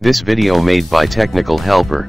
This video made by Technical Helper.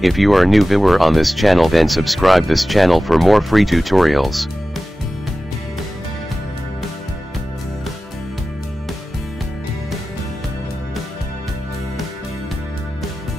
If you are new viewer on this channel then subscribe this channel for more free tutorials.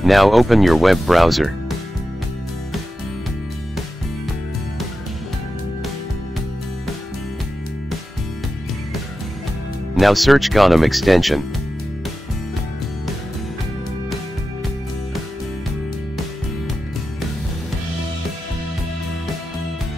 Now open your web browser. Now search GNOME extension.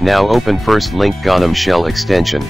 Now open first link GNOME shell extension.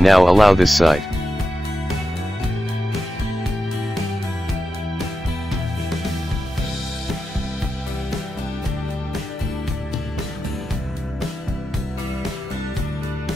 Now allow this site.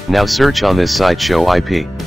Now search on this site show IP.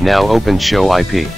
Now open show IP.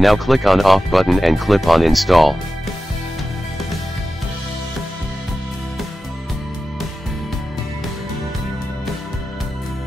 Now click on off button and click on install.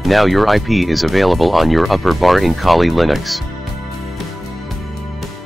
Now your IP is available on your upper bar in Kali Linux.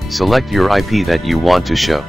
Select your IP that you want to show.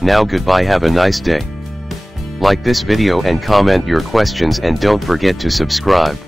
Now goodbye have a nice day. Like this video and comment your questions and don't forget to subscribe.